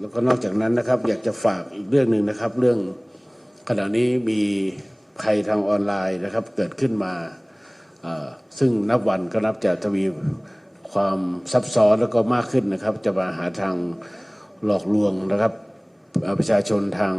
แล้วก็นอกจากนั้นนะครับอยากจะฝากอีกเรื่องหนึ่งนะครับ เรื่องขณะนี้มีภัยทางออนไลน์นะครับเกิดขึ้นมาซึ่งนับวันก็นับจะทวีความซับซ้อนแล้วก็มากขึ้นนะครับ จะมาหาทางหลอกลวงนะครับ ประชาชนทาง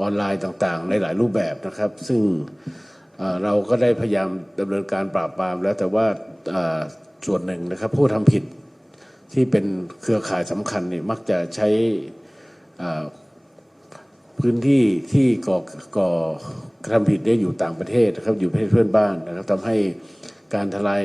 ออนไลน์ต่างๆ ในหลายรูปแบบนะครับ ซึ่งเราก็ได้พยายามดำเนินการปราบปรามแล้วแต่ว่าส่วนหนึ่งนะครับผู้ทำผิด ที่เป็นเครือข่ายสำคัญเนี่ยมักจะใช้พื้นที่ที่ก่อก่อกระทำผิดได้อยู่ต่างประเทศนะครับอยู่ประเทศเพื่อนบ้านนะครับทำให้การทลาย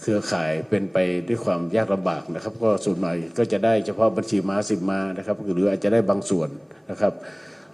เครือข่ายเป็นไปด้วยความยากลำบากนะครับ ก็ส่วนใหญ่ก็จะได้เฉพาะบัญชีม้าสิบม้านะครับหรืออาจจะได้บางส่วนนะครับ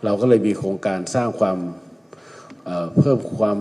เราก็เลยมีโครงการสร้างความเอ่อเพิ่มความ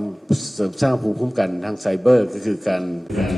เสริมสร้างภูมิคุ้มกันทางไซเบอร์ ก็คือการการ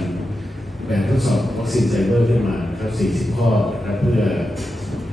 แบบทดสอบวัคซีนไซเบอร์ขึ้นมานะครับ40 ข้อนะครับเพื่อ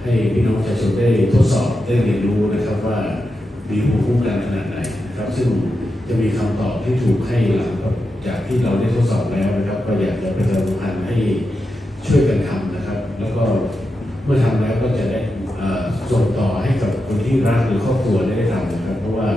ให้พี่น้องประชาชนได้ทดสอบได้เรียนรู้นะครับว่ามีภูมิคุ้มกันขนาดไหนนะครับซึ่งจะมีคำตอบที่ถูกให้หลังจากที่เราได้ทดสอบแล้วนะครับ ก็อยากจะประชาสัมพันธ์ให้ช่วยกันทำนะครับ แล้วก็เมื่อทำแล้วก็จะได้ส่งต่อให้กับคนที่รักหรือครอบครัวได้ทำนะครับ เพราะว่า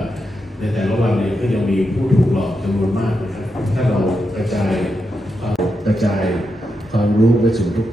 ในแต่ละวันเนี่ยก็ยังมีผู้ถูกหลอกจำนวนมากนะครับ ถ้าเรากระจาย จายความรู้ไปสู่ทุก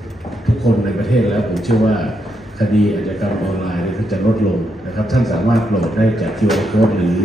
ทุกคนในประเทศแล้วผมเชื่อว่าคดีอาชญากรรมออนไลน์นี่ก็จะลดลงนะครับ ท่านสามารถโหลดได้จาก QR code หรือ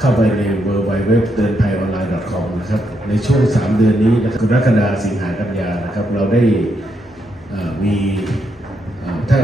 เข้าไปใน w w w เดินภัยออนไลน์ .com นะครับ ในช่วง 3 เดือนนี้นะครับกรกฎาคมสิงหากันยานะครับ เราได้มีถ้า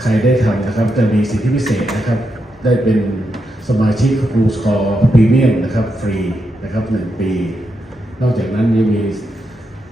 ใครได้ทำนะครับจะมีสิทธิพิเศษนะครับ ได้เป็นสมาชิกครูสคอร์พรีเมียมนะครับ ฟรีนะครับหนึ่งปี นอกจากนั้นยังมี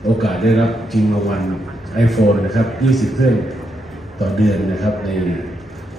โอกาสได้รับจริงรางวัล iPhone นะครับ 20 เครื่องต่อเดือนนะครับ ใน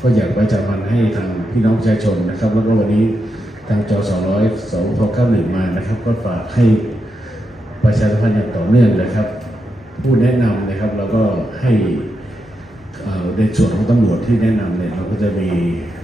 ก็อยากไว้จำมันให้ทางพี่น้องประชาชนนะครับ แล้วก็วันนี้ทางจอ200 2 6 9 1 มานะครับ ก็ฝากให้ประชาสัมพันธ์อย่างต่อเนื่องนะครับ ผู้แนะนำนะครับเราก็ให้ในส่วนของตำรวจที่แนะนำเนี่ยเราก็จะมี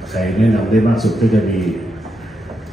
ใครแนะนำได้มากสุดก็จะมี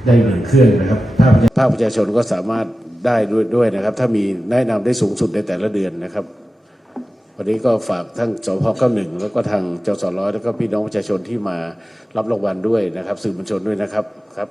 ได้หนึ่งเครื่องนะครับภาคภาคประชาชนก็สามารถ ได้ด้วยด้วยนะครับ ถ้ามีแนะนำได้สูงสุดในแต่ละเดือนนะครับ วันนี้ก็ฝากทั้งสพ91แล้วก็ทางจสร้อยแล้วก็พี่น้องประชาชนที่มารับรางวัลด้วยนะครับ สื่อมวลชนด้วยนะครับครับ